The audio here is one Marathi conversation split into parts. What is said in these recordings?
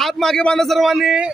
हात मागे बांधा सर्वांनी.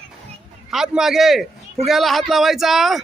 हात मागे. फुग्याला हात लावायचा.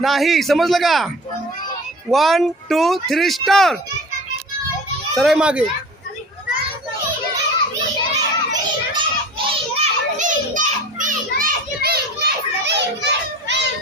नाही समजलं का? वन टू थ्री स्टार सरळ मागे.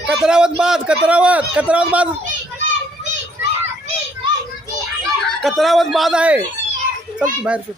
कचरावत बाद कचरावत कचरावत बाद. कचरावत बाद आहे. चल बाहेर चल.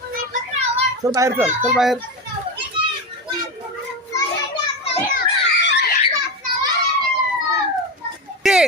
चल बाहेर चल. चल बाहेर.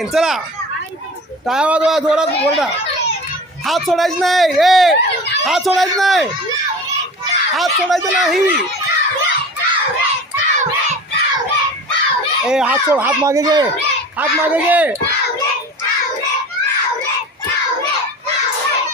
तीन चला टाळ्या वाजवा जोरात बोलडा हात सोडायचं नाही ए हात सोडायचं नाही हात सोडायचं नाही ए हात सोड हात मागे घे हात मागे घे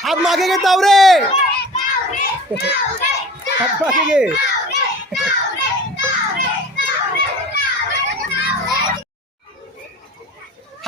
हात मागे घे तावरे हात मागे घे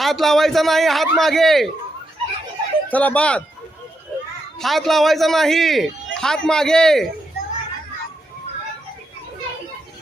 हात लावायचा नाही हात मागे. चला बाद. हात लावायचा नाही हात मागे.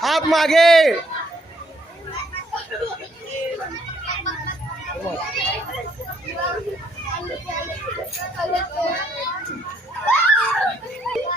हात मागे.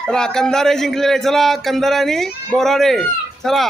चला कंधारे जिंकलेले चला कंधारे आणि बोराडे. चला.